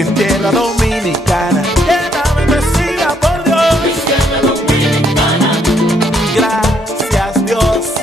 en tierra dominicana. Tierra bendecida por Dios. En tierra dominicana. Gracias Dios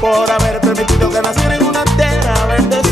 por haber permitido que naciera en una tierra bendecida.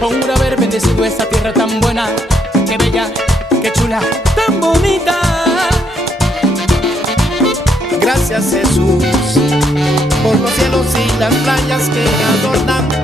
Por haber bendecido esta tierra tan buena, que bella, que chula, tan bonita. Gracias Jesús por los cielos y las playas que adornan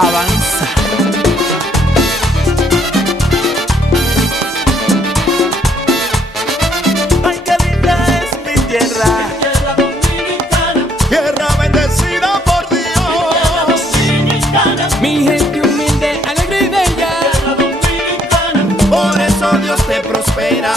avanza. Ay, qué linda es mi tierra. Mi tierra dominicana. Tierra bendecida por Dios. Mi, tierra mi gente humilde, alegre y bella. Tierra dominicana. Por eso Dios te prospera.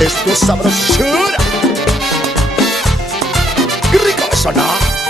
Esto es sabrosura. ¡Qué rico me sonó!